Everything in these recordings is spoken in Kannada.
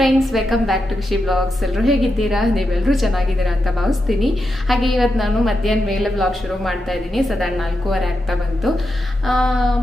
Friends welcome back to Khushi vlogs ಎಲ್ಲರೂ ಹೇಗಿದ್ದೀರಾ? ನೀವೆಲ್ಲರೂ ಚೆನ್ನಾಗಿದ್ದೀರಾ ಅಂತ ಭಾವಿಸ್ತೀನಿ. ಹಾಗೆ ಇವತ್ತು ನಾನು ಮಧ್ಯಾಹ್ನ ಮೇಲೆ ಬ್ಲಾಗ್ ಶುರು ಮಾಡ್ತಾ ಇದ್ದೀನಿ. ಸಾಧಾರಣ ನಾಲ್ಕೂವರೆ ಆಗ್ತಾ ಬಂತು.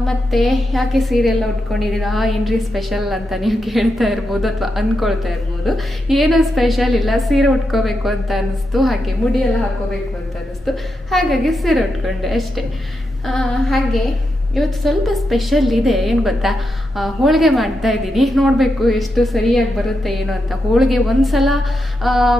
ಮತ್ತು ಯಾಕೆ ಸೀರೆಲ್ಲ ಉಟ್ಕೊಂಡಿದ್ದೀರಾ? ಏನ್ರಿ ಸ್ಪೆಷಲ್ ಅಂತ ನೀವು ಕೇಳ್ತಾ ಇರ್ಬೋದು ಅಥವಾ ಅಂದ್ಕೊಳ್ತಾ ಇರ್ಬೋದು. ಏನೂ ಸ್ಪೆಷಲ್ ಇಲ್ಲ. ಸೀರೆ ಉಟ್ಕೋಬೇಕು ಅಂತ ಅನ್ನಿಸ್ತು ಹಾಗೆ ಮುಡಿಯೆಲ್ಲ ಹಾಕೋಬೇಕು ಅಂತ ಅನ್ನಿಸ್ತು ಹಾಗಾಗಿ ಸೀರೆ ಉಟ್ಕೊಂಡೆ ಅಷ್ಟೇ. ಹಾಗೆ ಇವತ್ತು ಸ್ವಲ್ಪ ಸ್ಪೆಷಲ್ ಇದೆ, ಏನು ಗೊತ್ತಾ? ಹೋಳಿಗೆ ಮಾಡ್ತಾ ಇದ್ದೀನಿ. ನೋಡಬೇಕು ಎಷ್ಟು ಸರಿಯಾಗಿ ಬರುತ್ತೆ ಏನು ಅಂತ. ಹೋಳಿಗೆ ಒಂದು ಸಲ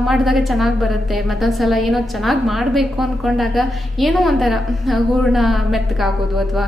ಮಾಡಿದಾಗ ಚೆನ್ನಾಗಿ ಬರುತ್ತೆ ಮತ್ತೊಂದು ಸಲ ಏನೋ ಚೆನ್ನಾಗಿ ಮಾಡಬೇಕು ಅಂದ್ಕೊಂಡಾಗ ಏನೋ ಒಂಥರ ಹೂರ್ಣ ಮೆತ್ತಗಾಗೋದು ಅಥವಾ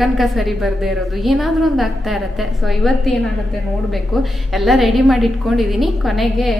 ಕನಕ ಸರಿ ಬರದೇ ಇರೋದು, ಏನಾದರೂ ಒಂದು ಆಗ್ತಾ ಇರುತ್ತೆ. ಸೊ ಇವತ್ತು ಏನಾಗುತ್ತೆ ನೋಡಬೇಕು. ಎಲ್ಲ ರೆಡಿ ಮಾಡಿ ಇಟ್ಕೊಂಡಿದ್ದೀನಿ. ಕೊನೆಗೆ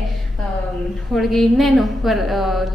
ಹೋಳಿಗೆ ಇನ್ನೇನು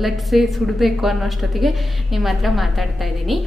ಲಟ್ಸಿ ಸುಡಬೇಕು ಅನ್ನೋಷ್ಟೊತ್ತಿಗೆ ನಿಮ್ಮ ಹತ್ರ ಮಾತಾಡ್ತಾ ಇದ್ದೀನಿ.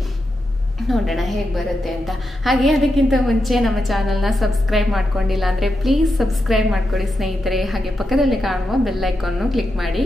ನೋಡೋಣ ಹೇಗೆ ಬರುತ್ತೆ ಅಂತ. ಹಾಗೆ ಅದಕ್ಕಿಂತ ಮುಂಚೆ ನಮ್ಮ ಚಾನಲ್ನ ಸಬ್ಸ್ಕ್ರೈಬ್ ಮಾಡ್ಕೊಂಡಿಲ್ಲ ಅಂದರೆ ಪ್ಲೀಸ್ ಸಬ್ಸ್ಕ್ರೈಬ್ ಮಾಡ್ಕೊಳ್ಳಿ ಸ್ನೇಹಿತರೆ. ಹಾಗೆ ಪಕ್ಕದಲ್ಲಿ ಕಾಣುವ ಬೆಲ್ ಐಕಾನ್ನು ಕ್ಲಿಕ್ ಮಾಡಿ.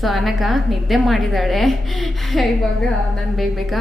ಸೊ ಅನಕ ನಿದ್ದೆ ಮಾಡಿದ್ದಾಳೆ ಇವಾಗ ನಾನು ಬೇಗ ಬೇಗ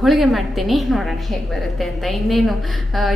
ಹೋಳಿಗೆ ಮಾಡ್ತೀನಿ. ನೋಡೋಣ ಹೇಗೆ ಬರುತ್ತೆ ಅಂತ. ಇನ್ನೇನು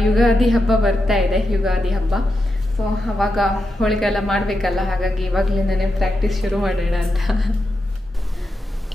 ಯುಗಾದಿ ಹಬ್ಬ ಬರ್ತಾ ಇದೆ, ಯುಗಾದಿ ಹಬ್ಬ. ಸೊ ಅವಾಗ ಹೋಳಿಗೆ ಎಲ್ಲ ಮಾಡಬೇಕಲ್ಲ. ಹಾಗಾಗಿ ಇವಾಗಲಿಂದನೇ ಪ್ರಾಕ್ಟೀಸ್ ಶುರು ಮಾಡೋಣ ಅಂತ.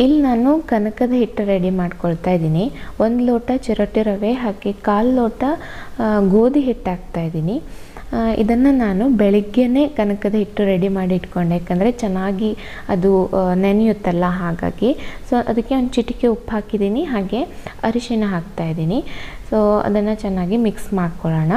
ಇಲ್ಲಿ ನಾನು ಕನಕದ ಹಿಟ್ಟು ರೆಡಿ ಮಾಡ್ಕೊಳ್ತಾ ಇದ್ದೀನಿ. ಒಂದು ಲೋಟ ಚಿರೋಟಿ ರವೆ ಹಾಕಿ ಕಾಲು ಲೋಟ ಗೋಧಿ ಹಿಟ್ಟು ಹಾಕ್ತಾ ಇದ್ದೀನಿ. ಇದನ್ನು ನಾನು ಬೆಳಗ್ಗೆನೇ ಕನಕದ ಹಿಟ್ಟು ರೆಡಿ ಮಾಡಿ ಇಟ್ಕೊಂಡೆ. ಯಾಕಂದರೆ ಚೆನ್ನಾಗಿ ಅದು ನೆನೆಯುತ್ತಲ್ಲ ಹಾಗಾಗಿ. ಸೊ ಅದಕ್ಕೆ ಒಂದು ಚಿಟಿಕೆ ಉಪ್ಪು ಹಾಕಿದ್ದೀನಿ. ಹಾಗೆ ಅರಿಶಿನ ಹಾಕ್ತಾ ಇದ್ದೀನಿ. ಸೊ ಅದನ್ನು ಚೆನ್ನಾಗಿ ಮಿಕ್ಸ್ ಮಾಡ್ಕೊಳ್ಳೋಣ.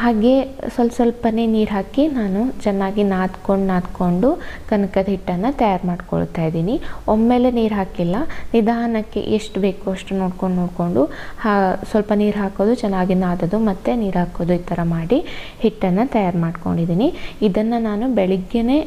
ಹಾಗೆ ಸ್ವಲ್ಪ ಸ್ವಲ್ಪನೇ ನೀರು ಹಾಕಿ ನಾನು ಚೆನ್ನಾಗಿ ನಾದ್ಕೊಂಡು ನಾದ್ಕೊಂಡು ಕನಕದ ಹಿಟ್ಟನ್ನು ತಯಾರು ಮಾಡ್ಕೊಳ್ತಾ ಇದ್ದೀನಿ. ಒಮ್ಮೆಲೆ ನೀರು ಹಾಕಿಲ್ಲ. ನಿಧಾನಕ್ಕೆ ಎಷ್ಟು ಬೇಕೋ ಅಷ್ಟು ನೋಡ್ಕೊಂಡು ನೋಡಿಕೊಂಡು, ಹಾ, ಸ್ವಲ್ಪ ನೀರು ಹಾಕೋದು, ಚೆನ್ನಾಗಿ ನಾದೋದು, ಮತ್ತು ನೀರು ಹಾಕೋದು ಈ ಥರ ಮಾಡಿ ಹಿಟ್ಟನ್ನು ತಯಾರು ಮಾಡ್ಕೊಂಡಿದ್ದೀನಿ. ಇದನ್ನು ನಾನು ಬೆಳಿಗ್ಗೆನೇ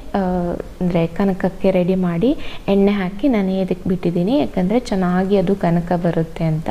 ಅಂದರೆ ಕನಕಕ್ಕೆ ರೆಡಿ ಮಾಡಿ ಎಣ್ಣೆ ಹಾಕಿ ನಾನು ಇದಕ್ಕೆ ಬಿಟ್ಟಿದ್ದೀನಿ. ಯಾಕಂದರೆ ಚೆನ್ನಾಗಿ ಅದು ಕನಕ ಬರುತ್ತೆ ಅಂತ.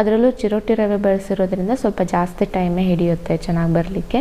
ಅದರಲ್ಲೂ ಚಿರೋಟಿ ರವೆ ಬಳಸಿರೋದ್ರಿಂದ ಸ್ವಲ್ಪ ಜಾಸ್ತಿ ಟೈಮೇ ಹಿಡಿಯುತ್ತೆ, ಚೆನ್ನಾಗಿ ಬರಲಿಕ್ಕೆ.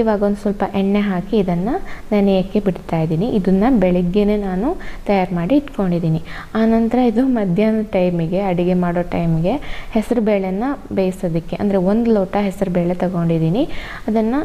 ಇವಾಗ ಒಂದು ಸ್ವಲ್ಪ ಎಣ್ಣೆ ಹಾಕಿ ಇದನ್ನು ನೆನೆಯೋಕ್ಕೆ ಬಿಡ್ತಾ ಇದ್ದೀನಿ. ಇದನ್ನು ಬೆಳಿಗ್ಗೆನೇ ನಾನು ತಯಾರು ಮಾಡಿ ಇಟ್ಕೊಂಡಿದ್ದೀನಿ. ಆನಂತರ ಇದು ಮಧ್ಯಾಹ್ನದ ಟೈಮಿಗೆ, ಅಡುಗೆ ಮಾಡೋ ಟೈಮಿಗೆ ಹೆಸರು ಬೇಳೆನ ಬೇಯಿಸೋದಕ್ಕೆ, ಅಂದರೆ ಒಂದು ಲೋಟ ಹೆಸರು ಬೇಳೆ ತಗೊಂಡಿದ್ದೀನಿ. ಅದನ್ನು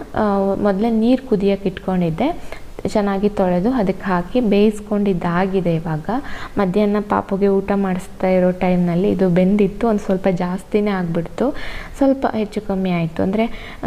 ಮೊದಲೇ ನೀರು ಕುದಿಯೋಕೆ ಇಟ್ಕೊಂಡಿದ್ದೆ. ಚೆನ್ನಾಗಿ ತೊಳೆದು ಅದಕ್ಕೆ ಹಾಕಿ ಬೇಯಿಸ್ಕೊಂಡಿದ್ದಾಗಿದೆ ಇವಾಗ. ಮಧ್ಯಾಹ್ನ ಪಾಪುಗೆ ಊಟ ಮಾಡಿಸ್ತಾ ಇರೋ ಟೈಮ್ನಲ್ಲಿ ಇದು ಬೆಂದಿತ್ತು, ಒಂದು ಸ್ವಲ್ಪ ಜಾಸ್ತಿನೇ ಆಗಿಬಿಡ್ತು. ಸ್ವಲ್ಪ ಹೆಚ್ಚು ಕಮ್ಮಿ ಆಯಿತು. ಅಂದರೆ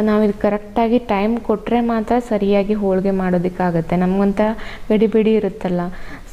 ನಾವು ಇದು ಕರೆಕ್ಟಾಗಿ ಟೈಮ್ ಕೊಟ್ಟರೆ ಮಾತ್ರ ಸರಿಯಾಗಿ ಹೋಳಿಗೆ ಮಾಡೋದಕ್ಕಾಗತ್ತೆ. ನಮಗೊಂಥರ ಗಡಿಬಿಡಿ ಇರುತ್ತಲ್ಲ.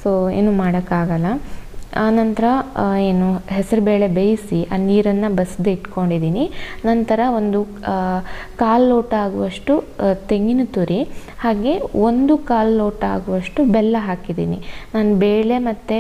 ಸೊ ಏನು ಮಾಡೋಕ್ಕಾಗಲ್ಲ. ಆನಂತರ ಏನು, ಹೆಸರುಬೇಳೆ ಬೇಯಿಸಿ ಆ ನೀರನ್ನು ಬಸಿದು ಇಟ್ಕೊಂಡಿದ್ದೀನಿ. ನಂತರ ಒಂದು ಕಾಲು ಲೋಟ ಆಗುವಷ್ಟು ತೆಂಗಿನ ತುರಿ, ಹಾಗೆ ಒಂದು ಕಾಲು ಲೋಟ ಆಗುವಷ್ಟು ಬೆಲ್ಲ ಹಾಕಿದ್ದೀನಿ. ನಾನು ಬೇಳೆ ಮತ್ತು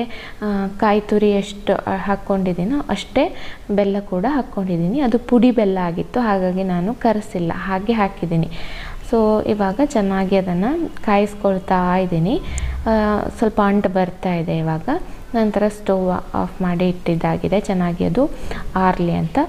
ಕಾಯಿ ತುರಿ ಎಷ್ಟು ಹಾಕ್ಕೊಂಡಿದ್ದೀನೋ ಅಷ್ಟೇ ಬೆಲ್ಲ ಕೂಡ ಹಾಕ್ಕೊಂಡಿದ್ದೀನಿ ಅದು ಪುಡಿ ಬೆಲ್ಲ ಆಗಿತ್ತು, ಹಾಗಾಗಿ ನಾನು ಕರೆಸಿಲ್ಲ, ಹಾಗೆ ಹಾಕಿದ್ದೀನಿ. ಸೊ, ಇವಾಗ ಚೆನ್ನಾಗಿ ಅದನ್ನು ಕಾಯಿಸ್ಕೊಳ್ತಾ ಇದ್ದೀನಿ. ಸ್ವಲ್ಪ ಅಂಟು ಬರ್ತಾ ಇದೆ ಇವಾಗ. ನಂತರ ಸ್ಟವ್ ಆಫ್ ಮಾಡಿ ಇಟ್ಟಿದ್ದಾಗಿದೆ. ಚೆನ್ನಾಗಿ ಅದು ಆರಲಿ ಅಂತ.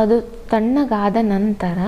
ಅದು ತಣ್ಣಗಾದ ನಂತರ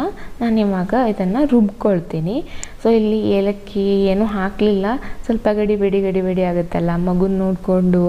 ನಾನು ಇವಾಗ ಇದನ್ನು ರುಬ್ಕೊಳ್ತೀನಿ. ಸೊ ಇಲ್ಲಿ ಏಲಕ್ಕಿ ಏನೂ ಹಾಕಲಿಲ್ಲ. ಸ್ವಲ್ಪ ಗಡಿಬಿಡಿ ಗಡಿಬಿಡಿ ಆಗುತ್ತಲ್ಲ. ಮಗುನ ನೋಡಿಕೊಂಡು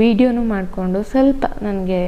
ವೀಡಿಯೋನು ಮಾಡಿಕೊಂಡು ಸ್ವಲ್ಪ ನನಗೆ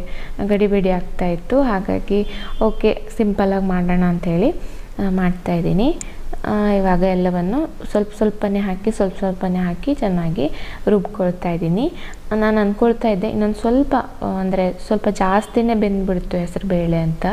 ಗಡಿಬಿಡಿ ಆಗ್ತಾಯಿತ್ತು ಹಾಗಾಗಿ, ಓಕೆ ಸಿಂಪಲಾಗಿ ಮಾಡೋಣ ಅಂಥೇಳಿ ಮಾಡ್ತಾಯಿದ್ದೀನಿ ಇವಾಗ ಎಲ್ಲವನ್ನು ಸ್ವಲ್ಪ ಸ್ವಲ್ಪನೇ ಹಾಕಿ, ಸ್ವಲ್ಪ ಸ್ವಲ್ಪನೇ ಹಾಕಿ ಚೆನ್ನಾಗಿ ರುಬ್ಕೊಳ್ತಾ ಇದ್ದೀನಿ. ನಾನು ಅಂದ್ಕೊಳ್ತಾ ಇದ್ದೆ, ಇನ್ನೊಂದು ಸ್ವಲ್ಪ ಅಂದರೆ ಸ್ವಲ್ಪ ಜಾಸ್ತಿನೇ ಬೆಂದ್ಬಿಡ್ತು ಹೆಸರು ಬೇಳೆ ಅಂತ.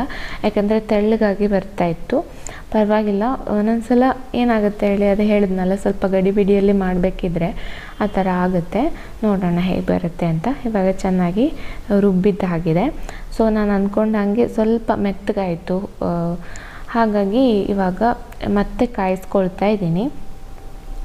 ಯಾಕಂದರೆ ತೆಳ್ಳಗಾಗಿ ಬರ್ತಾ ಇತ್ತು. ಪರವಾಗಿಲ್ಲ ಒಂದೊಂದು ಸಲ ಏನಾಗುತ್ತೆ ಹೇಳಿ, ಅದು ಹೇಳಿದ್ನಲ್ಲ, ಸ್ವಲ್ಪ ಗಡಿಬಿಡಿಯಲ್ಲಿ ಮಾಡಬೇಕಿದ್ರೆ ಆ ಥರ ಆಗುತ್ತೆ. ನೋಡೋಣ ಹೇಗೆ ಬರುತ್ತೆ ಅಂತ. ಇವಾಗ ಚೆನ್ನಾಗಿ ರುಬ್ಬಿದ್ದಾಗಿದೆ. ಸೊ, ನಾನು ಅಂದ್ಕೊಂಡಂಗೆ ಸ್ವಲ್ಪ ಮೆತ್ತಗಾಯಿತು ಹಾಗಾಗಿ ಇವಾಗ ಮತ್ತೆ ಕಾಯಿಸ್ಕೊಳ್ತಾ ಇದ್ದೀನಿ.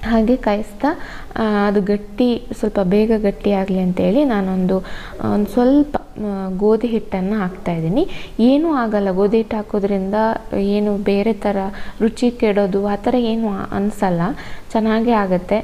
ಹಾಗೆ ಕಾಯಿಸ್ತಾ ಅದು ಗಟ್ಟಿ, ಸ್ವಲ್ಪ ಬೇಗ ಗಟ್ಟಿ ಆಗಲಿ ಅಂತೇಳಿ ನಾನೊಂದು ಒಂದು ಸ್ವಲ್ಪ ಗೋಧಿ ಹಿಟ್ಟನ್ನು ಹಾಕ್ತಾಯಿದ್ದೀನಿ ಏನೂ ಆಗಲ್ಲ, ಗೋಧಿ ಹಿಟ್ಟು ಹಾಕೋದ್ರಿಂದ ಏನು ಬೇರೆ ಥರ ರುಚಿ ಕೆಡೋದು, ಆ ಥರ ಏನು ಅನಿಸಲ್ಲ. ಚೆನ್ನಾಗೇ ಆಗುತ್ತೆ.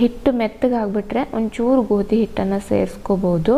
ಹಿಟ್ಟು ಮೆತ್ತಗಾಗ್ಬಿಟ್ರೆ ಒಂಚೂರು ಗೋಧಿ ಹಿಟ್ಟನ್ನು ಸೇರಿಸ್ಕೋಬೋದು.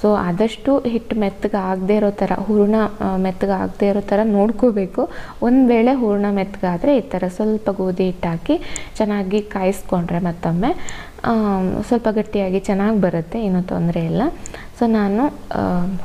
ಸೊ ಆದಷ್ಟು ಹಿಟ್ಟು ಮೆತ್ತಗೆ ಆಗದೇ ಇರೋ ಥರ, ಹೂರಣ ಮೆತ್ತಗೆ ಆಗದೇ ಇರೋ ಥರ ನೋಡ್ಕೋಬೇಕು. ಒಂದು ವೇಳೆ ಹೂರಣ ಮೆತ್ತಗಾದರೆ ಈ ಥರ ಸ್ವಲ್ಪ ಗೋಧಿ ಹಿಟ್ಟು ಹಾಕಿ ಚೆನ್ನಾಗಿ ಕಾಯಿಸ್ಕೊಂಡ್ರೆ ಮತ್ತೊಮ್ಮೆ ಸ್ವಲ್ಪ ಗಟ್ಟಿಯಾಗಿ ಚೆನ್ನಾಗಿ ಬರುತ್ತೆ, ಏನೂ ತೊಂದರೆ ಇಲ್ಲ. ಸೊ ನಾನು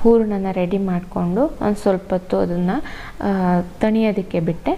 ಹೂರ್ಣನ ರೆಡಿ ಮಾಡಿಕೊಂಡು ಒಂದು ಸ್ವಲ್ಪ ಹೊತ್ತು ಅದನ್ನು ತಣಿಯೋದಕ್ಕೆ ಬಿಟ್ಟೆ.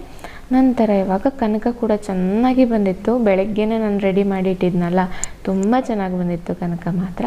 ನಂತರ ಇವಾಗ ಕನಕ ಕೂಡ ಚೆನ್ನಾಗಿ ಬಂದಿತ್ತು. ಬೆಳಗ್ಗೆನೇ ನಾನು ರೆಡಿ ಮಾಡಿ ಇಟ್ಟಿದ್ನಲ್ಲ ತುಂಬ ಚೆನ್ನಾಗಿ ಬಂದಿತ್ತು ಕನಕ ಮಾತ್ರ.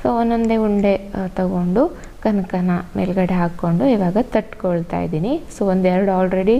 ಸೊ ಒಂದೊಂದೇ ಉಂಡೆ ತಗೊಂಡು ಕನಕನ ಮೇಲ್ಗಡೆ ಹಾಕ್ಕೊಂಡು ಇವಾಗ ತಟ್ಕೊಳ್ತಾ ಇದ್ದೀನಿ. ಸೊ ಒಂದೆರಡು ಆಲ್ರೆಡಿ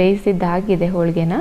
ಬೇಯಿಸಿದ್ದಾಗಿದೆ ಹೋಳಿಗೆನ.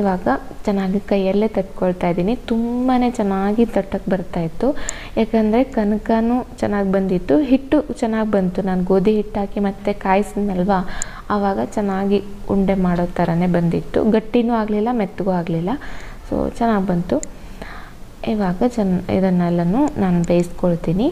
ಇವಾಗ ಚೆನ್ನಾಗಿ ಕೈಯಲ್ಲೇ ತಟ್ಕೊಳ್ತಾ ಇದ್ದೀನಿ. ತುಂಬಾ ಚೆನ್ನಾಗಿ ತಟ್ಟಕ್ಕೆ ಬರ್ತಾಯಿತ್ತು ಯಾಕಂದರೆ ಕನಕನೂ ಚೆನ್ನಾಗಿ ಬಂದಿತ್ತು. ಹಿಟ್ಟು ಚೆನ್ನಾಗಿ ಬಂತು. ನಾನು ಗೋಧಿ ಹಿಟ್ಟು ಹಾಕಿ ಮತ್ತೆ ಕಾಯಿಸಿದ್ನಲ್ವಾ ಆವಾಗ ಚೆನ್ನಾಗಿ ಉಂಡೆ ಮಾಡೋ ಥರನೇ ಬಂದಿತ್ತು. ಗಟ್ಟಿನೂ ಆಗಲಿಲ್ಲ, ಮೆತ್ತಗೂ ಆಗಲಿಲ್ಲ. ಸೊ ಚೆನ್ನಾಗಿ ಬಂತು. ಇವಾಗ ಚೆನ್ನ ಇದನ್ನೆಲ್ಲನೂ ನಾನು ಬೇಯಿಸ್ಕೊಳ್ತೀನಿ.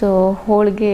ಸೊ ಹೋಳಿಗೆ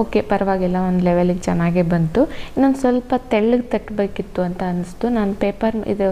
ಓಕೆ, ಪರವಾಗಿಲ್ಲ, ಒಂದು ಲೆವೆಲಿಗೆ ಚೆನ್ನಾಗೇ ಬಂತು. ಇನ್ನೊಂದು ಸ್ವಲ್ಪ ತೆಳ್ಳಗೆ ತಟ್ಟಬೇಕಿತ್ತು ಅಂತ ಅನ್ನಿಸ್ತು ನಾನು ಪೇಪರ್ ಇದು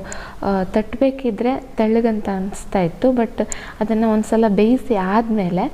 ತಟ್ಟಬೇಕಿದ್ರೆ ತೆಳ್ಳಗಂತ ಅನ್ನಿಸ್ತಾ ಇತ್ತು. ಬಟ್ ಅದನ್ನು ಒಂದು ಸಲ ಬೇಯಿಸಿ ಆದಮೇಲೆ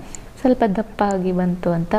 ಸ್ವಲ್ಪ ದಪ್ಪಾಗಿ ಬಂತು ಅಂತ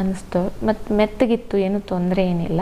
ಅನ್ನಿಸ್ತು ಮತ್ತು ಮೆತ್ತಗಿತ್ತು, ಏನೂ ತೊಂದರೆ ಏನಿಲ್ಲ.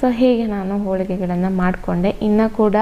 ಸೊ ಹೀಗೆ ನಾನು ಹೋಳಿಗೆಗಳನ್ನು ಮಾಡಿಕೊಂಡೆ. ಇನ್ನೂ ಕೂಡ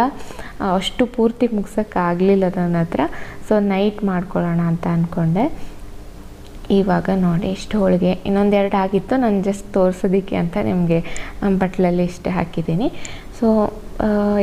ಅಷ್ಟು ಪೂರ್ತಿ ಮುಗ್ಸೋಕ್ಕಾಗಲಿಲ್ಲ ನನ್ನ ಹತ್ರ. ಸೊ ನೈಟ್ ಮಾಡ್ಕೊಳ್ಳೋಣ ಅಂತ ಅಂದ್ಕೊಂಡೆ ಇವಾಗ ನೋಡಿ ಇಷ್ಟು ಹೋಳಿಗೆ. ಇನ್ನೊಂದೆರಡು ಆಗಿತ್ತು. ನಾನು ಜಸ್ಟ್ ತೋರಿಸೋದಕ್ಕೆ ಅಂತ ನಿಮಗೆ ಬಟ್ಲಲ್ಲಿ ಇಷ್ಟೇ ಹಾಕಿದ್ದೀನಿ. ಸೊ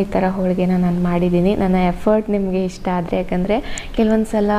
ಈ ಥರ ಹೋಳಿಗೆನ ನಾನು ಮಾಡಿದ್ದೀನಿ. ನನ್ನ ಎಫರ್ಟ್ ನಿಮಗೆ ಇಷ್ಟ ಆದರೆ, ಯಾಕಂದರೆ ಕೆಲವೊಂದು ಸಲ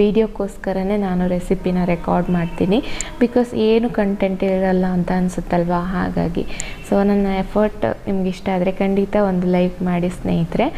ವೀಡಿಯೋಕ್ಕೋಸ್ಕರನೇ ನಾನು ರೆಸಿಪಿನ ರೆಕಾರ್ಡ್ ಮಾಡ್ತೀನಿ. ಬಿಕಾಸ್ ಏನು ಕಂಟೆಂಟ್ ಇರಲ್ಲ ಅಂತ ಅನಿಸುತ್ತಲ್ವಾ? ಹಾಗಾಗಿ. ಸೊ ನನ್ನ ಎಫರ್ಟ್ ನಿಮ್ಗೆ ಇಷ್ಟ ಆದರೆ ಖಂಡಿತ ಒಂದು ಲೈಕ್ ಮಾಡಿ ಸ್ನೇಹಿತರೆ.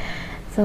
ಸೊ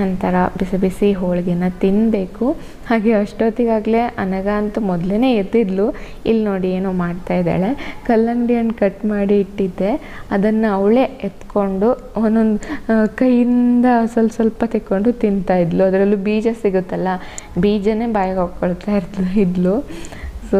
ನಂತರ ಬಿಸಿ ಬಿಸಿ ಹೋಳಿಗೆನ ತಿನ್ನಬೇಕು ಹಾಗೆ ಅಷ್ಟೊತ್ತಿಗಾಗಲೇ ಅನಗ ಅಂತೂ ಮೊದಲೇ ಎದ್ದಿದ್ಲು. ಇಲ್ಲಿ ನೋಡಿ ಏನೋ ಮಾಡ್ತಾ ಇದ್ದಾಳೆ. ಕಲ್ಲಂಗಡಿ ಹಣ್ಣು ಕಟ್ ಮಾಡಿ ಇಟ್ಟಿದ್ದೆ. ಅದನ್ನು ಅವಳೇ ಎತ್ಕೊಂಡು ಒಂದೊಂದು ಕೈಯಿಂದ ಸ್ವಲ್ಪ ಸ್ವಲ್ಪ ತೆಕ್ಕೊಂಡು ತಿಂತಾಯಿದ್ಲು ಅದರಲ್ಲೂ ಬೀಜ ಸಿಗುತ್ತಲ್ಲ, ಬೀಜನೇ ಬಾಯಿಗೆ ಹಾಕ್ಕೊಳ್ತಾ ಇರ್ತ ಇದ್ಲು. ಸೊ,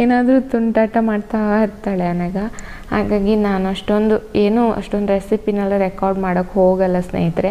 ಏನಾದರೂ ತುಂಟಾಟ ಮಾಡ್ತಾ ಇರ್ತಾಳೆ ನನಗೆ ಹಾಗಾಗಿ ನಾನು ಅಷ್ಟೊಂದು, ಏನೂ ಅಷ್ಟೊಂದು ರೆಸಿಪಿನೆಲ್ಲ ರೆಕಾರ್ಡ್ ಮಾಡೋಕ್ಕೆ ಹೋಗಲ್ಲ ಸ್ನೇಹಿತರೆ.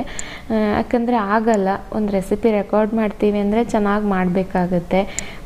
ಯಾಕಂದರೆ ಆಗಲ್ಲ. ಒಂದು ರೆಸಿಪಿ ರೆಕಾರ್ಡ್ ಮಾಡ್ತೀವಿ ಅಂದರೆ ಚೆನ್ನಾಗಿ ಮಾಡಬೇಕಾಗತ್ತೆ.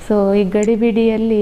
ಸೊ ಈ ಗಡಿಬಿಡಿಯಲ್ಲಿ ಬಿಡಿಯಲ್ಲಿ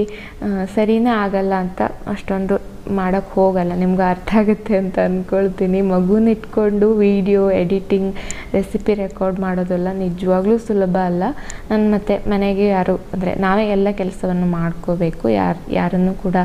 ಸರಿನೇ ಆಗಲ್ಲ ಅಂತ ಅಷ್ಟೊಂದು ಮಾಡೋಕ್ಕೆ ಹೋಗಲ್ಲ. ನಿಮ್ಗೆ ಅರ್ಥ ಆಗುತ್ತೆ ಅಂತ ಅಂದ್ಕೊಳ್ತೀನಿ ಮಗುನ ಇಟ್ಕೊಂಡು ವೀಡಿಯೋ ಎಡಿಟಿಂಗ್, ರೆಸಿಪಿ ರೆಕಾರ್ಡ್ ಮಾಡೋದೆಲ್ಲ ನಿಜವಾಗ್ಲೂ ಸುಲಭ ಅಲ್ಲ. ನಾನು ಮತ್ತು ಮನೆಗೆ ಯಾರು, ಅಂದರೆ ನಾವೇ ಎಲ್ಲ ಕೆಲಸವನ್ನು ಮಾಡ್ಕೋಬೇಕು. ಯಾರು, ಯಾರನ್ನು ಕೂಡ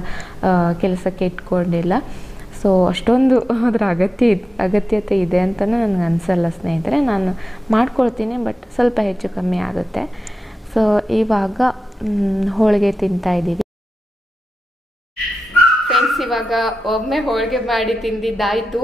ಕೆಲಸಕ್ಕೆ ಇಟ್ಕೊಂಡಿಲ್ಲ. ಸೊ ಅಷ್ಟೊಂದು ಅದರ ಅಗತ್ಯ ಅಗತ್ಯತೆ ಇದೆ ಅಂತಲೂ ನನಗೆ ಅನಿಸಲ್ಲ ಸ್ನೇಹಿತರೆ. ನಾನು ಮಾಡ್ಕೊಳ್ತೀನಿ, ಬಟ್ ಸ್ವಲ್ಪ ಹೆಚ್ಚು ಕಮ್ಮಿ ಆಗುತ್ತೆ. ಸೊ, ಇವಾಗ ಹೋಳಿಗೆ ತಿಂತಾ ಇದ್ದೀವಿ. ಫ್ರೆಂಡ್ಸ್ ಇವಾಗ ಒಮ್ಮೆ ಹೋಳಿಗೆ ಮಾಡಿ ತಿಂದಿದ್ದಾಯಿತು.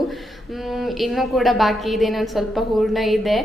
ಇನ್ನೂ ಕೂಡ ಬಾಕಿ ಇದೆ, ಇನ್ನೊಂದು ಸ್ವಲ್ಪ ಹೂರ್ಣ ಇದೆ.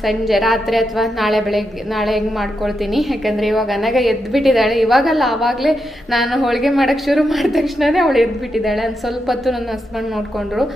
ಸಂಜೆ, ರಾತ್ರಿ ಅಥವಾ ನಾಳೆ ಬೆಳಗ್ಗೆ, ನಾಳೆ ಹೆಂಗೆ ಮಾಡ್ಕೊಳ್ತೀನಿ? ಯಾಕಂದರೆ ಇವಾಗ ಅನಗ ಎದ್ಬಿಟ್ಟಿದ್ದಾಳೆ. ಇವಾಗಲ್ಲ ಆವಾಗಲೇ ನಾನು ಹೋಳಿಗೆ ಮಾಡೋಕ್ಕೆ ಶುರು ಮಾಡಿದ ತಕ್ಷಣವೇ ಅವಳು ಎದ್ಬಿಟ್ಟಿದ್ದಾಳೆ. ಒಂದು ಸ್ವಲ್ಪ ಹೊತ್ತು ನನ್ನ ಹಸ್ಬೆಂಡ್ ನೋಡಿಕೊಂಡ್ರು.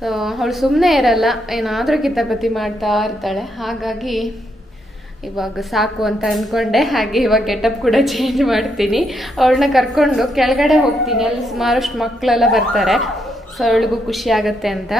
ಸೊ ಅವಳು ಸುಮ್ಮನೆ ಇರಲ್ಲ, ಏನಾದರೂ ಕಿತಾಪತಿ ಮಾಡ್ತಾ ಇರ್ತಾಳೆ. ಹಾಗಾಗಿ ಇವಾಗ ಸಾಕು ಅಂತ ಅಂದ್ಕೊಂಡೆ ಹಾಗೆ ಇವಾಗ ಗೆಟಪ್ ಕೂಡ ಚೇಂಜ್ ಮಾಡ್ತೀನಿ. ಅವಳನ್ನ ಕರ್ಕೊಂಡು ಕೆಳಗಡೆ ಹೋಗ್ತೀನಿ. ಅಲ್ಲಿ ಸುಮಾರಷ್ಟು ಮಕ್ಕಳೆಲ್ಲ ಬರ್ತಾರೆ. ಸೊ ಅವಳಿಗೂ ಖುಷಿ ಆಗುತ್ತೆ ಅಂತ.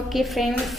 ಓಕೆ ಫ್ರೆಂಡ್ಸ್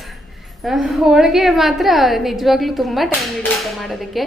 ಹೋಳಿಗೆ ಮಾತ್ರ ನಿಜವಾಗ್ಲೂ ತುಂಬ ಟೈಮ್ ಹಿಡಿಯುತ್ತೆ ಮಾಡೋದಕ್ಕೆ.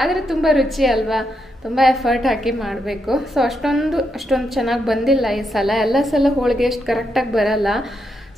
ಆದರೆ ತುಂಬ ರುಚಿ ಅಲ್ವಾ? ತುಂಬ ಎಫರ್ಟ್ ಹಾಕಿ ಮಾಡಬೇಕು. ಸೊ ಅಷ್ಟೊಂದು ಅಷ್ಟೊಂದು ಚೆನ್ನಾಗಿ ಬಂದಿಲ್ಲ ಈ ಸಲ. ಎಲ್ಲ ಸಲ ಹೋಳಿಗೆ ಅಷ್ಟು ಕರೆಕ್ಟಾಗಿ ಬರಲ್ಲ.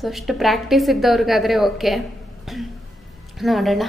ಸೊ ಅಷ್ಟು ಪ್ರಾಕ್ಟೀಸ್ ಇದ್ದವ್ರಿಗಾದರೆ ಓಕೆ ನೋಡೋಣ.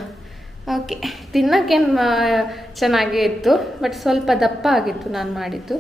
ಓಕೆ. ತಿನ್ನೋಕ್ಕೇನು ಚೆನ್ನಾಗೇ ಇತ್ತು, ಬಟ್ ಸ್ವಲ್ಪ ದಪ್ಪ ಆಗಿತ್ತು ನಾನು ಮಾಡಿದ್ದು.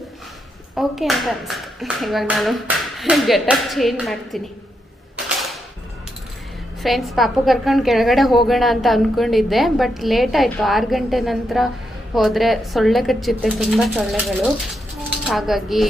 ಓಕೆ ಅಂತ ಅನಿಸ್ತು. ಇವಾಗ ನಾನು ಗೆಟಪ್ ಚೇಂಜ್ ಮಾಡ್ತೀನಿ. ಫ್ರೆಂಡ್ಸ್ ಪಾಪು ಕರ್ಕೊಂಡು ಕೆಳಗಡೆ ಹೋಗೋಣ ಅಂತ ಅಂದ್ಕೊಂಡಿದ್ದೆ ಬಟ್ ಲೇಟ್ ಆಯಿತು. ಆರು ಗಂಟೆ ನಂತರ ಹೋದರೆ ಸೊಳ್ಳೆ ಕಚ್ಚುತ್ತೆ, ತುಂಬ ಸೊಳ್ಳೆಗಳು. ಹಾಗಾಗಿ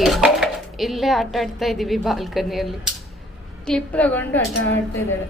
ಇಲ್ಲೇ ಆಟ ಆಡ್ತಾ ಇದ್ದೀವಿ ಬಾಲ್ಕನಿಯಲ್ಲಿ. ಕ್ಲಿಪ್ ತಗೊಂಡು ಆಟ ಆಡ್ತಾ ಇದ್ದಾಳೆ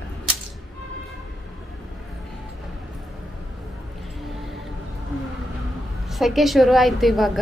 ಸೆಕೆ ಶುರು ಆಯಿತು ಇವಾಗ.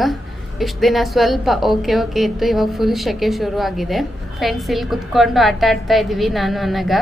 ಇಷ್ಟು ದಿನ ಸ್ವಲ್ಪ ಓಕೆ ಓಕೆ ಇತ್ತು, ಇವಾಗ ಫುಲ್ ಸೆಕೆ ಶುರು ಆಗಿದೆ. ಫ್ರೆಂಡ್ಸ್ ಇಲ್ಲಿ ಕುತ್ಕೊಂಡು ಆಟ ಆಡ್ತಾ ಇದ್ದೀವಿ ನಾನು ಅನ್ನಾಗ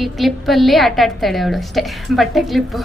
ಈ ಕ್ಲಿಪ್ಪಲ್ಲಿ ಆಟ ಆಡ್ತಾಳೆ ಅವಳು ಅಷ್ಟೇ, ಬಟ್ಟೆ ಕ್ಲಿಪ್ಪು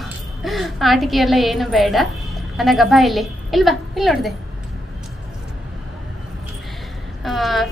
ಆಟಿಕೆ ಎಲ್ಲ ಏನು ಬೇಡ. ಅನ್ನಾಗ ಬಾ ಇಲ್ಲಿ. ಇಲ್ವಾ? ಇಲ್ಲಿ ನೋಡಿದೆ.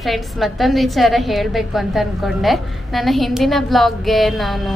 ಫ್ರೆಂಡ್ಸ್ ಮತ್ತೊಂದು ವಿಚಾರ ಹೇಳಬೇಕು ಅಂತ ಅಂದ್ಕೊಂಡೆ ನನ್ನ ಹಿಂದಿನ ಬ್ಲಾಗ್ಗೆ ನಾನು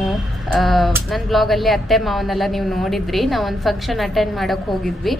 ನನ್ನ ಬ್ಲಾಗಲ್ಲಿ ಅತ್ತೆ ಮಾವನೆಲ್ಲ ನೀವು ನೋಡಿದ್ರಿ. ನಾವು ಒಂದು ಫಂಕ್ಷನ್ ಅಟೆಂಡ್ ಮಾಡೋಕ್ಕೆ ಹೋಗಿದ್ವಿ.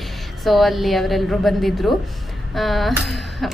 ಸೊ ಅಲ್ಲಿ ಅವರೆಲ್ಲರೂ ಬಂದಿದ್ದರು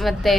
ಮತ್ತು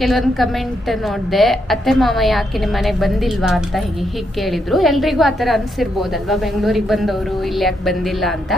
ಕೆಲವೊಂದು ಕಮೆಂಟ್ ನೋಡಿದೆ. ಅತ್ತೆ ಮಾವ ಯಾಕೆ ನಿಮ್ಮ ಮನೆಗೆ ಬಂದಿಲ್ವಾ? ಅಂತ ಹೀಗೆ ಹೀಗೆ ಕೇಳಿದರು. ಎಲ್ರಿಗೂ ಆ ಥರ ಅನಿಸಿರ್ಬೋದಲ್ವಾ? ಬೆಂಗಳೂರಿಗೆ ಬಂದವರು, ಇಲ್ಲಿ ಯಾಕೆ ಬಂದಿಲ್ಲ ಅಂತ.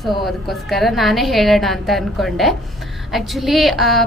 ಸೊ ಅದಕ್ಕೋಸ್ಕರ ನಾನೇ ಹೇಳೋಣ ಅಂತ ಅಂದ್ಕೊಂಡೆ ಆ್ಯಕ್ಚುಲಿ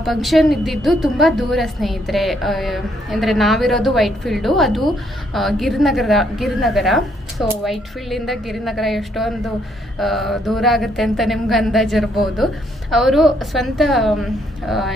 ಫಂಕ್ಷನ್ ಇದ್ದಿದ್ದು ತುಂಬ ದೂರ ಸ್ನೇಹಿತರೆ. ಅಂದರೆ ನಾವಿರೋದು ವೈಟ್ ಫೀಲ್ಡು ಅದು ಗಿರಿನಗರ ಗಿರಿನಗರ. ಸೊ ವೈಟ್ ಫೀಲ್ಡಿಂದ ಗಿರಿನಗರ ಎಷ್ಟೊಂದು ದೂರ ಆಗುತ್ತೆ ಅಂತ ನಿಮ್ಗೆ ಅಂದಾಜಿರ್ಬೋದು ಅವರು ಸ್ವಂತ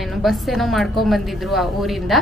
ಏನು ಬಸ್ ಏನೋ ಮಾಡ್ಕೊಂಬಂದಿದ್ರು ಆ ಊರಿಂದ.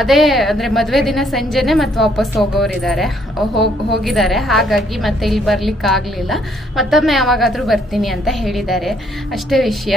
ಅದೇ ಅಂದರೆ ಮದುವೆ ದಿನ ಸಂಜೆನೆ ಮತ್ತೆ ವಾಪಸ್ ಹೋಗೋರಿದ್ದಾರೆ. ಹೋಗ್, ಹೋಗಿದ್ದಾರೆ. ಹಾಗಾಗಿ ಮತ್ತೆ ಇಲ್ಲಿ ಬರ್ಲಿಕ್ಕೆ ಆಗಲಿಲ್ಲ ಮತ್ತೊಮ್ಮೆ ಯಾವಾಗಾದರೂ ಬರ್ತೀನಿ ಅಂತ ಹೇಳಿದ್ದಾರೆ. ಅಷ್ಟೇ ವಿಷಯ.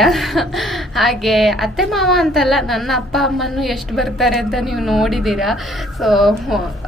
ಹಾಗೆ ಅತ್ತೆ ಮಾವ ಅಂತಲ್ಲ, ನನ್ನ ಅಪ್ಪ ಅಮ್ಮನೂ ಎಷ್ಟು ಬರ್ತಾರೆ ಅಂತ ನೀವು ನೋಡಿದ್ದೀರಾ? ಸೊ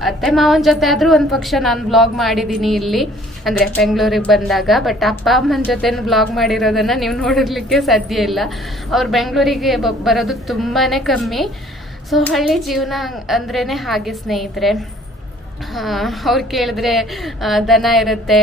ಅತ್ತೆ ಮಾವನ ಜೊತೆ ಆದರೂ ಒಂದು ಪಕ್ಷ ನಾನು ಬ್ಲಾಗ್ ಮಾಡಿದ್ದೀನಿ ಇಲ್ಲಿ. ಅಂದರೆ ಬೆಂಗಳೂರಿಗೆ ಬಂದಾಗ. ಬಟ್ ಅಪ್ಪ ಅಮ್ಮನ ಜೊತೆ ಬ್ಲಾಗ್ ಮಾಡಿರೋದನ್ನು ನೀವು ನೋಡಿರ್ಲಿಕ್ಕೆ ಸಾಧ್ಯ ಇಲ್ಲ. ಅವ್ರು ಬೆಂಗಳೂರಿಗೆ ಬರೋದು ತುಂಬಾ ಕಮ್ಮಿ. ಸೊ ಹಳ್ಳಿ ಜೀವನ ಅಂದ್ರೇ ಹಾಗೆ ಸ್ನೇಹಿತರೆ. ಅವ್ರು ಕೇಳಿದ್ರೆ ದನ ಇರುತ್ತೆ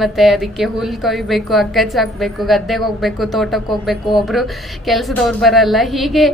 ಮತ್ತೆ ಅದಕ್ಕೆ ಹುಲ್ ಕೊಯ್ಬೇಕು ಅಗ್ಗಚ್ಚ ಹಾಕ್ಬೇಕು, ಗದ್ದೆಗೆ ಹೋಗ್ಬೇಕು ತೋಟಕ್ಕೆ ಹೋಗ್ಬೇಕು, ಒಬ್ರು ಕೆಲಸದವ್ರು ಬರಲ್ಲ. ಹೀಗೆ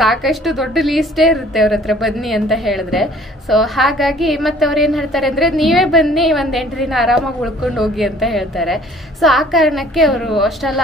ಸಾಕಷ್ಟು ದೊಡ್ಡ ಲೀಸ್ಟೇ ಇರುತ್ತೆ ಅವ್ರ ಹತ್ರ, ಬನ್ನಿ ಅಂತ ಹೇಳಿದ್ರೆ. ಸೊ ಹಾಗಾಗಿ ಮತ್ತೆ ಅವ್ರು ಏನು ಹೇಳ್ತಾರೆ ಅಂದ್ರೆ, ನೀವೇ ಬನ್ನಿ, ಒಂದು ಎಂಟು ದಿನ ಆರಾಮಾಗಿ ಉಳ್ಕೊಂಡು ಹೋಗಿ ಅಂತ ಹೇಳ್ತಾರೆ. ಸೊ ಆ ಕಾರಣಕ್ಕೆ ಅವರು ಅಷ್ಟೆಲ್ಲ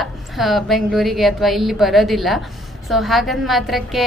ಬೆಂಗಳೂರಿಗೆ ಅಥವಾ ಇಲ್ಲಿ ಬರೋದಿಲ್ಲ. ಸೊ ಹಾಗಂದ್ ಮಾತ್ರಕ್ಕೆ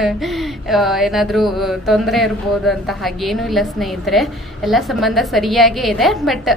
ಏನಾದರೂ ತೊಂದರೆ ಇರ್ಬೋದು ಅಂತ ಹಾಗೇನೂ ಇಲ್ಲ ಸ್ನೇಹಿತರೆ. ಎಲ್ಲ ಸಂಬಂಧ ಸರಿಯಾಗೇ ಇದೆ, ಬಟ್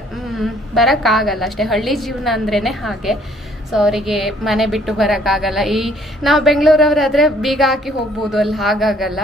ಬರೋಕ್ಕಾಗಲ್ಲ ಅಷ್ಟೇ. ಹಳ್ಳಿ ಜೀವನ ಅಂದ್ರೇ ಹಾಗೆ. ಸೊ ಅವರಿಗೆ ಮನೆ ಬಿಟ್ಟು ಬರೋಕ್ಕಾಗಲ್ಲ. ಈ, ನಾವು ಬೆಂಗಳೂರವರಾದ್ರೆ ಬೀಗ ಹಾಕಿ ಹೋಗ್ಬೋದು, ಅಲ್ಲಿ ಹಾಗಾಗಲ್ಲ.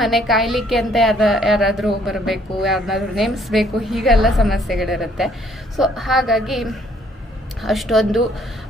ಮನೆ ಕಾಯ್ಲಿಕ್ಕೆ ಅಂತ ಯಾರ, ಯಾರಾದರೂ ಬರಬೇಕು ಯಾರನ್ನಾದ್ರೂ ನೇಮಿಸ್ಬೇಕು, ಹೀಗೆಲ್ಲ ಸಮಸ್ಯೆಗಳಿರುತ್ತೆ. ಸೊ ಹಾಗಾಗಿ ಅಷ್ಟೊಂದು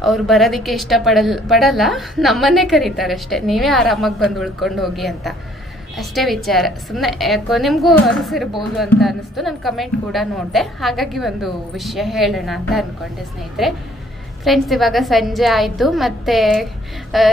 ಅವ್ರು ಬರೋದಕ್ಕೆ ಇಷ್ಟಪಡಲ್, ಪಡಲ್ಲ. ನಮ್ಮನ್ನೇ ಕರೀತಾರೆ ಅಷ್ಟೇ. ನೀವೇ ಆರಾಮಾಗಿ ಬಂದು ಉಳ್ಕೊಂಡು ಹೋಗಿ ಅಂತ. ಅಷ್ಟೇ ವಿಚಾರ. ಸುಮ್ಮನೆ ಯಾಕೋ ನಿಮಗೂ ಅನಿಸಿರ್ಬೋದು ಅಂತ ಅನ್ನಿಸ್ತು ನಾನು ಕಮೆಂಟ್ ಕೂಡ ನೋಡಿದೆ. ಹಾಗಾಗಿ ಒಂದು ವಿಷಯ ಹೇಳೋಣ ಅಂತ ಅಂದ್ಕೊಂಡೆ ಸ್ನೇಹಿತರೆ. ಫ್ರೆಂಡ್ಸ್ ಇವಾಗ ಸಂಜೆ ಆಯಿತು. ಮತ್ತು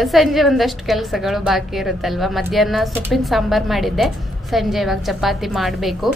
ಸಂಜೆ ಒಂದಷ್ಟು ಕೆಲಸಗಳು ಬಾಕಿ ಇರುತ್ತಲ್ವ? ಮಧ್ಯಾಹ್ನ ಸೊಪ್ಪಿನ ಸಾಂಬಾರು ಮಾಡಿದ್ದೆ. ಸಂಜೆ ಇವಾಗ ಚಪಾತಿ ಮಾಡಬೇಕು.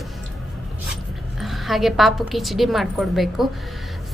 ಹಾಗೆ ಪಾಪು ಕಿಚಡಿ ಮಾಡಿಕೊಡ್ಬೇಕು.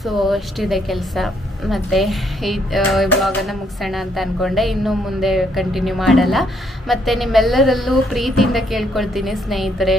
ಸೊ ಅಷ್ಟಿದೆ ಕೆಲಸ. ಮತ್ತು ಈ ವ್ಲಾಗನ್ನು ಮುಗಿಸೋಣ ಅಂತ ಅಂದ್ಕೊಂಡೆ ಇನ್ನು ಮುಂದೆ ಕಂಟಿನ್ಯೂ ಮಾಡಲ್ಲ. ಮತ್ತು ನಿಮ್ಮೆಲ್ಲರಲ್ಲೂ ಪ್ರೀತಿಯಿಂದ ಕೇಳ್ಕೊಳ್ತೀನಿ ಸ್ನೇಹಿತರೆ.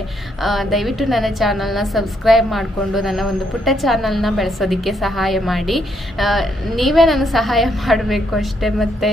ದಯವಿಟ್ಟು ನನ್ನ ಚಾನಲ್ನ ಸಬ್ಸ್ಕ್ರೈಬ್ ಮಾಡಿಕೊಂಡು ನನ್ನ ಒಂದು ಪುಟ್ಟ ಚಾನಲ್ನ ಬೆಳೆಸೋದಕ್ಕೆ ಸಹಾಯ ಮಾಡಿ. ನೀವೇ ನನಗೆ ಸಹಾಯ ಮಾಡಬೇಕು ಅಷ್ಟೇ. ಮತ್ತು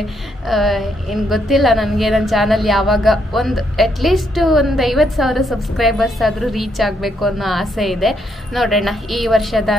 ಏನು ಗೊತ್ತಿಲ್ಲ ನನಗೆ ನನ್ನ ಚಾನಲ್ ಯಾವಾಗ ಒಂದು ಅಟ್ಲೀಸ್ಟ್ ಒಂದು ಐವತ್ತು ಸಾವಿರ ಸಬ್ಸ್ಕ್ರೈಬರ್ಸ್ ಆದರೂ ರೀಚ್ ಆಗಬೇಕು ಅನ್ನೋ ಆಸೆ ಇದೆ. ನೋಡೋಣ, ಈ ವರ್ಷದ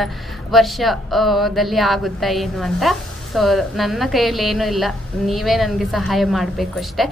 ವರ್ಷದಲ್ಲಿ ಆಗುತ್ತಾ ಏನು ಅಂತ. ಸೊ ನನ್ನ ಕೈಯಲ್ಲಿ ಏನೂ ಇಲ್ಲ. ನೀವೇ ನನಗೆ ಸಹಾಯ ಮಾಡಬೇಕು ಅಷ್ಟೇ.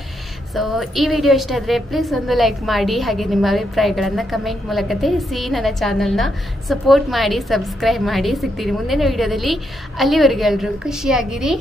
ಸೊ ಈ ವಿಡಿಯೋ ಇಷ್ಟ ಆದರೆ ಪ್ಲೀಸ್ ಒಂದು ಲೈಕ್ ಮಾಡಿ, ಹಾಗೆ ನಿಮ್ಮ ಅಭಿಪ್ರಾಯಗಳನ್ನು ಕಮೆಂಟ್ ಮೂಲಕ ತಿಳಿಸಿ, ನನ್ನ ಚಾನಲ್ನ ಸಪೋರ್ಟ್ ಮಾಡಿ ಸಬ್ಸ್ಕ್ರೈಬ್ ಮಾಡಿ ಸಿಗ್ತೀನಿ ಮುಂದಿನ ವಿಡಿಯೋದಲ್ಲಿ ಅಲ್ಲಿವರೆಗೆ ಎಲ್ಲರೂ ಖುಷಿಯಾಗಿರಿ.